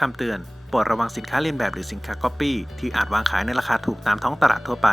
คำเตือน โปรดระวังสินค้าเลียนแบบหรือสินค้าก๊อปปี้ที่อาจวางขายในราคาถูกตามท้องตลาดทั่วไป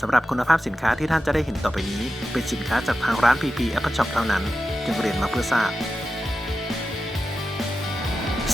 สำหรับคุณภาพสินค้าที่ท่านจะได้เห็นต่อไปนี้ เป็นสินค้าจากทางร้าน PP Apple Shop เท่านั้น จึงเรียนมาเพื่อทราบ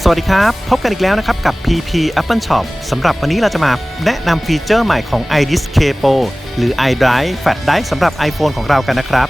สวัสดีครับ พบกันอีกแล้วนะครับกับ PP Apple Shop สำหรับวันนี้เราจะมาแนะนำฟีเจอร์ใหม่ของ iDisk K Pro หรือ iDrive Flash Drive สำหรับ iPhone ของเรากันนะครับ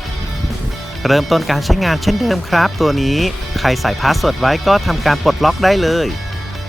เริ่มต้นการใช้งานเช่นเดิมครับ ตัวนี้ใครใส่พาสเวิร์ดไว้ก็ทำการปลดล็อกได้เลย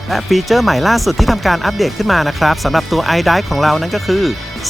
และฟีเจอร์ใหม่ล่าสุดที่ทำการอัปเดตขึ้นมานะครับสำหรับตัว iDrive ของเรานั้นก็คือ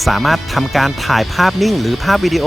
สามารถทำการถ่ายภาพนิ่ง หรือภาพวิดีโอ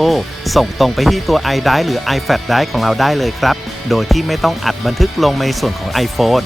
ส่งตรงไปที่ตัว iDrive หรือ iFlash Drive ของเราได้เลยครับ โดยที่ไม่ต้องอัดบันทึกลงในส่วนของ iPhone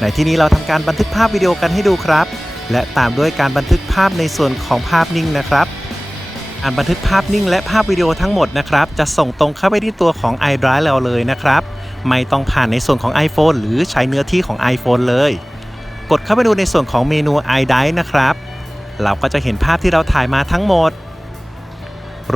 ในที่นี้เราทำการบันทึกภาพวิดีโอกันให้ดูครับ และตามด้วยการบันทึกภาพในส่วนของภาพนิ่งนะครับการบันทึกภาพนิ่งและภาพวิดีโอทั้งหมดนะครับ จะส่งตรงเข้าไปที่ตัวของ iDrive เราเลยนะครับ ไม่ต้องผ่านในส่วนของ iPhone หรือใช้เนื้อที่ของ iPhone เลย กดเข้าไปดูในส่วนของเมนู iDrive นะครับ เราก็จะเห็นภาพที่เราถ่ายมาทั้งหมด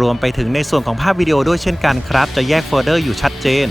รวมไปถึงในส่วนของภาพวิดีโอด้วยเช่นกันครับ จะแยกโฟลเดอร์อยู่ชัดเจน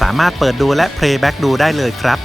สามารถเปิดดูและ playback ดูได้เลยครับ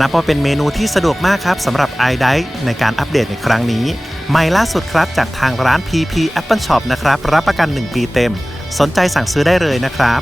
นับว่าเป็นเมนูที่สะดวกมากครับสำหรับ iDrive ในการอัปเดตในครั้งนี้ ใหม่ล่าสุดครับจากทางร้าน PP Apple Shop นะครับ รับประกัน 1 ปีเต็ม สนใจสั่งซื้อได้เลยนะครับ